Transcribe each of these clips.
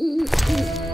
Mm-hmm.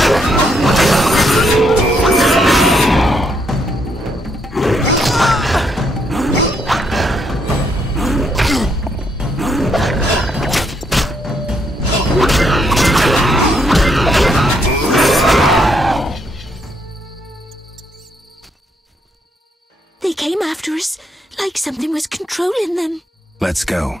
Let's go.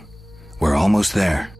We're almost there.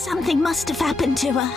Something must have happened to her.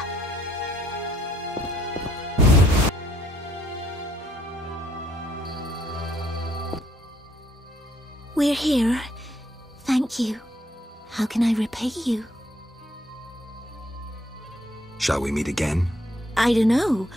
We're here. Thank you. How can I repay you? Shall we meet again? I don't know.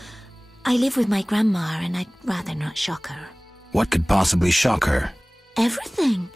I live with my grandma and I'd rather not shock her. What could possibly shock her? Everything.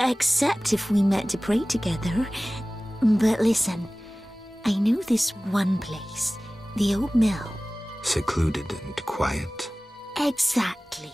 Except if we met to pray together. But listen, I know this one place, the old mill. Secluded and quiet. Exactly.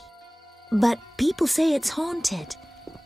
But people say it's haunted.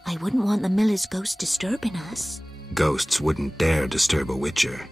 I wouldn't want the miller's ghost disturbing us. Ghosts wouldn't dare disturb a witcher.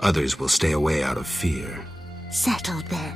Others will stay away out of fear. Settled then.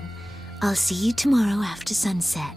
I'll see you tomorrow after sunset.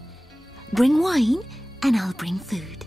Bring wine, and I'll bring food.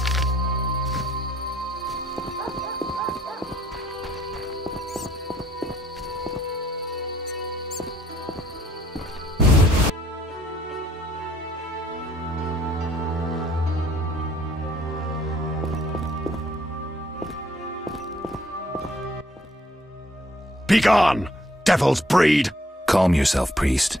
Begone, devil's breed! Calm yourself, priest.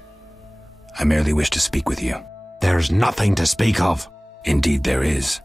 I merely wish to speak with you. There's nothing to speak of. Indeed, there is.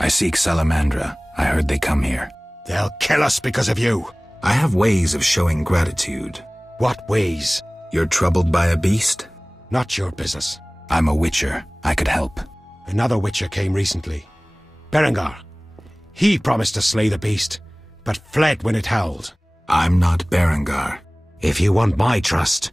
I seek Salamandra. I heard they come here. They'll kill us because of you. I have ways of showing gratitude. What ways? You're troubled by a beast? Not your business. I'm a witcher. I could help. Another witcher came recently. Berengar. He promised to slay the beast, but fled when it howled. I'm not Berengar. If you want my trust,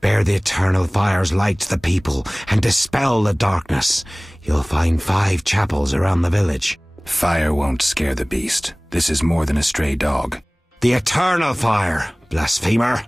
bear the eternal fire's light to the people and dispel the darkness. You'll find five chapels around the village. Fire won't scare the beast. This is more than a stray dog. The eternal fire, blasphemer.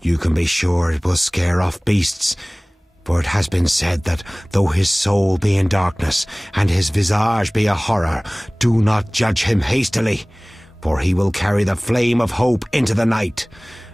You can be sure it will scare off beasts, for it has been said that though his soul be in darkness and his visage be a horror, do not judge him hastily, for he will carry the flame of hope into the night.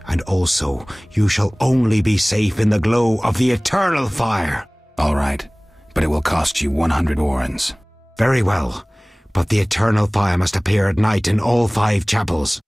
And also, you shall only be safe in the glow of the eternal fire. All right, but it will cost you 100 orens. Very well, but the eternal fire must appear at night in all five chapels.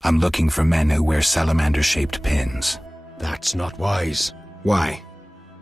I'm looking for men who wear salamander-shaped pins. That's not wise. Why?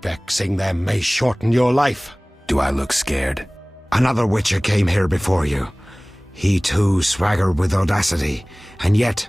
Vexing them may shorten your life. Do I look scared? Another witcher came here before you. He too swaggered with audacity, and yet,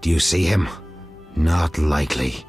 do you see him? Not likely.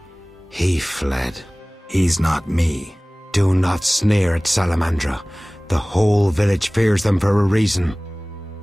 He fled. He's not me. Do not sneer at Salamandra. The whole village fears them for a reason.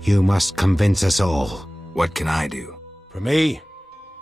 You must convince us all. What can I do? For me,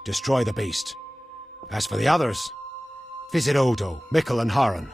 destroy the beast. As for the others, visit Odo, Mikkel, and Haren.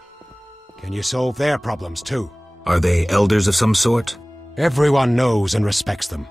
Can you solve their problems too? Are they elders of some sort? Everyone knows and respects them.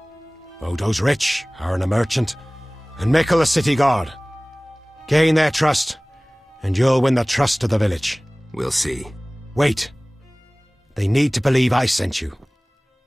Odo's rich, Haren a merchant, and Mikkel a city guard. Gain their trust, and you'll win the trust of the village. We'll see. Wait. They need to believe I sent you.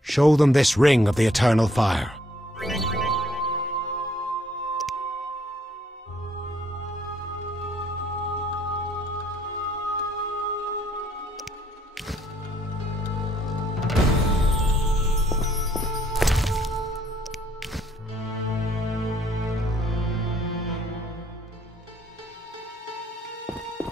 Show them this ring of the eternal fire.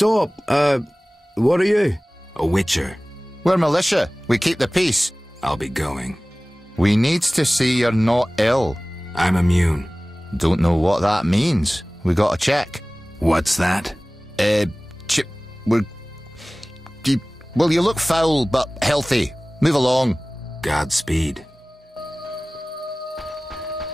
Stop. Uh, what are you? A witcher. We're militia. We keep the peace. I'll be going. We needs to see you're not ill. I'm immune. Don't know what that means. We got to check. What's that? Uh, chip, we're. You, well, you look foul but healthy. Move along. Godspeed.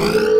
Mm-hmm.